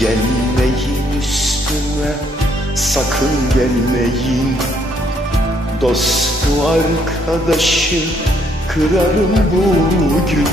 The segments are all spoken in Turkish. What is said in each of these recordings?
Gelmeyin üstüme sakın gelmeyin Dostu arkadaşı kırarım bugün.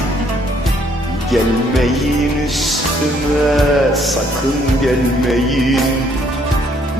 Gelmeyin üstüme sakın gelmeyin.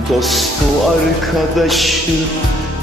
Dostu arkadaşı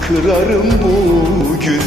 kırarım bugün.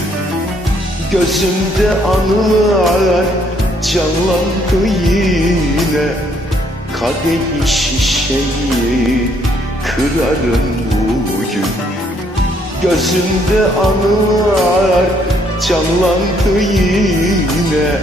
Gözümde anılar canlandı yine. Kadehi şişeyi kırarım bugün Gözümde anılar canlandı yine.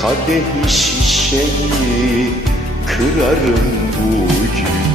Kadehi şişeyi kırarım bugün.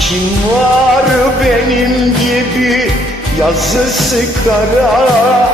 Kim var benim gibi yazısı kara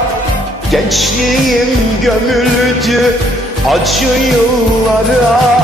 Gençliğim gömüldü acı yıllara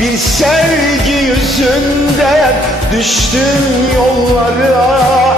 Bir sevgi yüzünden düştüm yollara.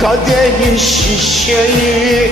Kadehi şişeyi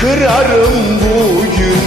kırarım bugün.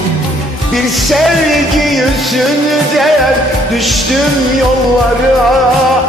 Bir sevgi yüzünden düştüm yollara.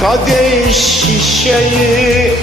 Kadeh şişeyi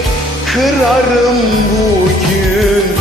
kırarım bugün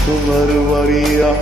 şarkılar var ya.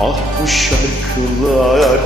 Ah bu şarkılar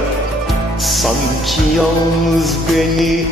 Sanki yalnız beni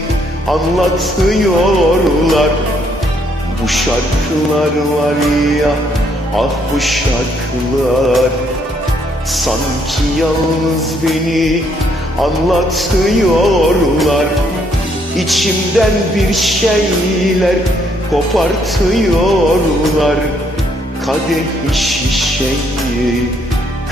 anlatıyorlar. Bu şarkılar var ya Ah bu şarkılar Sanki yalnız beni anlatıyorlar. İçimden bir şeyler kopartıyorlar Kadeh şişeyi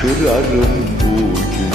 kırarım bugün.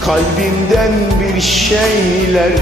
Kalbimden bir şeyler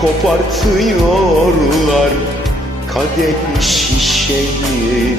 kopartıyorlar. Kadeh şişeyi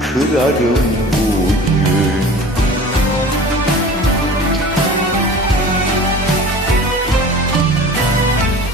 kırarım bugün.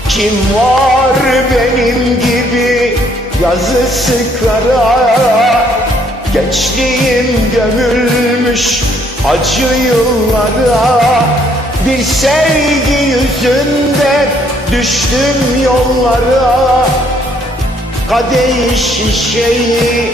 Kim var benim gibi? Yazısı kara Gençliğim gömülmüş acı yıllara. Bir sevgi yüzünden düştüm yollara. Kadeh şişeyi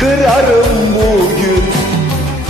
kırarım bugün.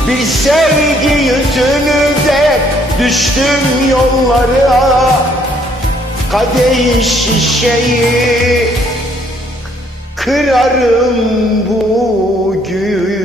Bir sevgi yüzünden düştüm yollara. Kadeh şişeyi kırarım bugün